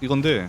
이건데.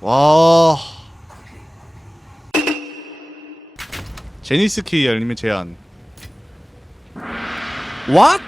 와. 제니스 K 알림의 제안 What?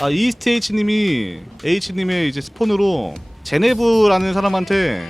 아 이스트 H님이 H님의 이제 스폰으로 제네브라는 사람한테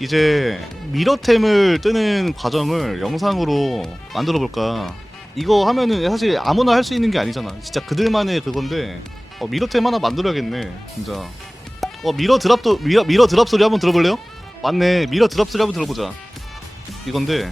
이제 미러템을 뜨는 과정을 영상으로 만들어 볼까. 이거 하면은 사실 아무나 할 수 있는 게 아니잖아. 진짜 그들만의 그건데 어, 미러템 하나 만들어야겠네 진짜. 어 미러 드랍도 미러, 미러 드랍 소리 한번 들어볼래요? 맞네 미러 드랍 소리 한번 들어보자. 이건데.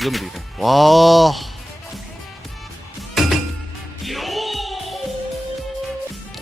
이겁니다 이거. 와.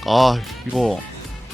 아 이거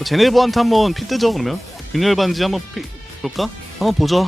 제네버한테 한번 피 뜨죠 그러면 균열 반지 한번 피 볼까? 한번 보죠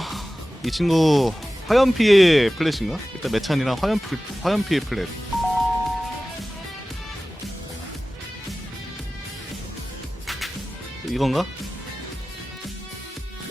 이 친구 화염피의 플랫인가? 일단 메찬이랑 화염피 화염피의 플랫 이건가?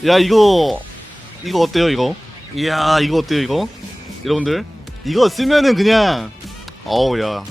야 이거 이거 어때요 이거? 이야 이거 어때요 이거? 여러분들 이거 쓰면은 그냥 어우 야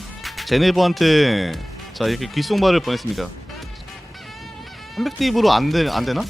제네버한테 자 이렇게 귓속말을 보냈습니다 300딥으로 안, 되, 안 되나?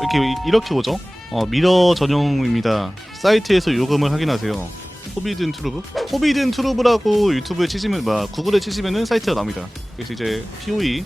이렇게 이렇게 오죠. 어 미러 전용입니다. 사이트에서 요금을 확인하세요. 호비든 트루브? 호비든 트루브라고 유튜브에 치시면 뭐 구글에 치시면은 사이트가 나옵니다. 그래서 이제 POE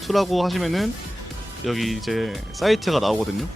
2라고 하시면은 여기 이제 사이트가 나오거든요.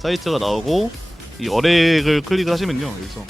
사이트가 나오고 이 어렉을 클릭을 하시면요. 여기서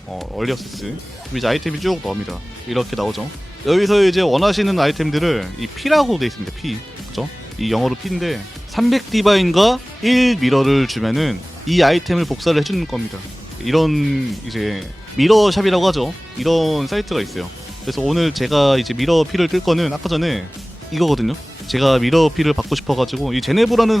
어, 얼리 액세스 이제 아이템이 쭉 나옵니다. 이렇게 나오죠. 여기서 이제 원하시는 아이템들을 이 P라고 돼 있습니다. P. 그죠? 이 영어로 P인데 300 디바인과 1 미러를 주면은 이 아이템을 복사를 해주는 겁니다. 이런 이제 미러샵이라고 하죠. 이런 사이트가 있어요. 그래서 오늘 제가 이제 미러 P를 뜰 거는 아까 전에 이거거든요. 제가 미러 P를 받고 싶어가지고 이 제네브라는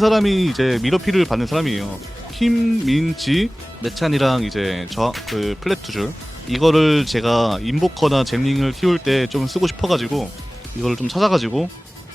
사람이 이제 미러 P를 받는 사람이에요. 김민지 네찬이랑 이제 저그 플랫 두줄 이거를 제가 인보커나 잼링을 키울 때 좀 쓰고 싶어가지고 이거를 좀 찾아가지고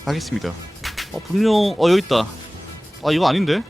하겠습니다. 어 분명 어 여기 있다. 아 이거 아닌데?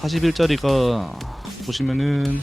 41짜리가 보시면은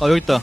아 여기 있다.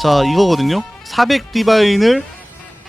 자 이거거든요. 400 디바인을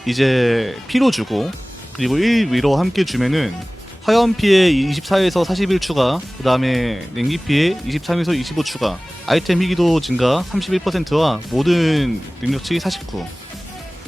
이제 피로 주고 그리고 1 위로 함께 주면은 화염 피해 24에서 41 추가, 그 다음에 냉기 피해 23에서 25 추가, 아이템 희귀도 증가 31%와 모든 능력치 49.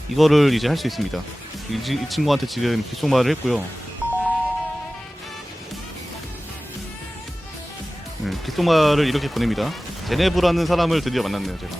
이거를 이제 할 수 있습니다. 이, 지- 이 친구한테 지금 귓속말을 했고요. 음, 귓속말을 이렇게 보냅니다. 제네브라는 사람을 드디어 만났네요, 제가.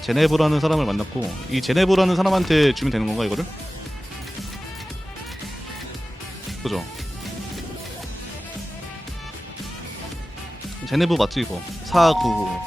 제네브라는 사람을 만났고 이 제네브라는 사람한테 주면 되는 건가 이거를? 그죠? 제네브 맞지 이거? 499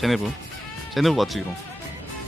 제네브. 제네브 맞지 이거?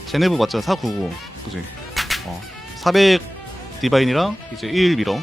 제네브 맞죠 499 그지? 어400 디바인이랑 이제 1 미러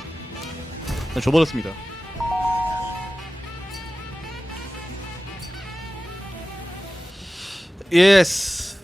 줘버렸습니다 예스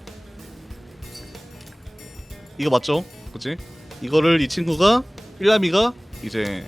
이거 맞죠? 그치? 이거를 이 친구가 일라미가 이제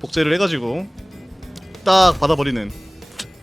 복제를 해가지고 딱 받아버리는.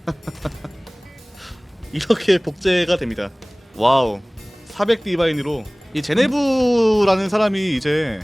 이렇게 복제가 됩니다. 와우. 400 디바인으로. 이 제네브라는 사람이 이제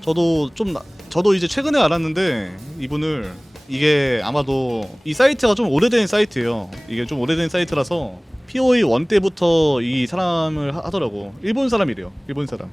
저도 좀 나- 저도 이제 최근에 알았는데 이분을 이게 아마도 이 사이트가 좀 오래된 사이트예요. 이게 좀 오래된 사이트라서 POE 1 때부터 이 사람을 하- 하더라고. 일본 사람이래요. 일본 사람.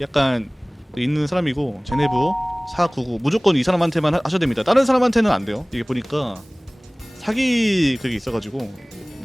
약간 있는 사람이고 제네브 499 무조건 이 사람한테만 하- 하셔야 됩니다. 다른 사람한테는 안 돼요. 이게 보니까 사기 그게 있어가지고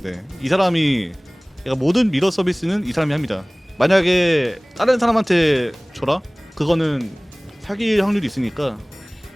네 이 사람이 얘가 모든 미러 서비스는 이 사람이 합니다. 만약에 다른 사람한테 줘라 그거는 사기일 확률이 있으니까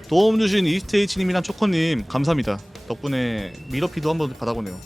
도움 주신 이스테이치님이랑 초코님 감사합니다. 덕분에 미러피도 한번 받아보네요.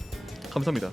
감사합니다.